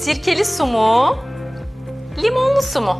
Sirkeli su mu? Limonlu su mu?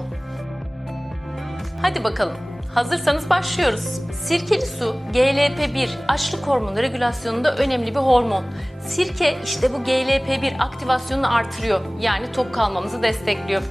Hadi bakalım. Hazırsanız başlıyoruz. Sirkeli su GLP-1 açlık hormonu regülasyonunda önemli bir hormon. Sirke işte bu GLP-1 aktivasyonunu artırıyor. Yani tok kalmamızı destekliyor.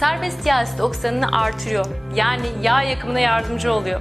Serbest yağ asidi oksanını artırıyor. Yani yağ yakımına yardımcı oluyor.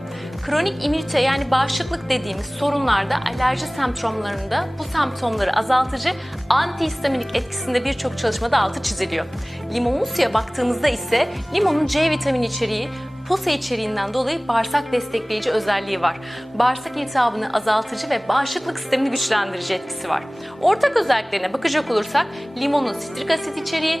Kronik immünite yani bağışıklık dediğimiz sorunlarda alerji semptomlarında bu semptomları azaltıcı antihistaminik etkisinde birçok çalışmada altı çiziliyor. Limonlu suya baktığımızda ise limonun C vitamini içeriği posa içeriğinden dolayı bağırsak destekleyici özelliği var. Bağırsak iltihabını azaltıcı ve bağışıklık sistemini güçlendirici etkisi var. Ortak özelliklerine bakacak olursak limonun sitrik asit içeriği,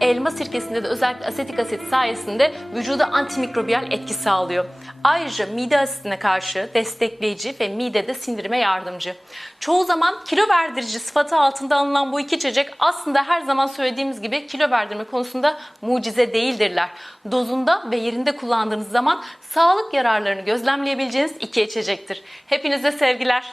elma sirkesinde de özellikle asetik asit sayesinde vücuda antimikrobiyal etki sağlıyor. Ayrıca mide asitine karşı destekleyici ve midede sindirime yardımcı. Çoğu zaman kilo verdirici sıfatı altında alınan bu iki içecek aslında her zaman söylediğimiz gibi kilo verdirme konusunda mucize değildirler. Dozunda ve yerinde kullandığınız zaman sağlık yararlarını gözlemleyebileceğiniz iki içecektir. Hepinize sevgiler.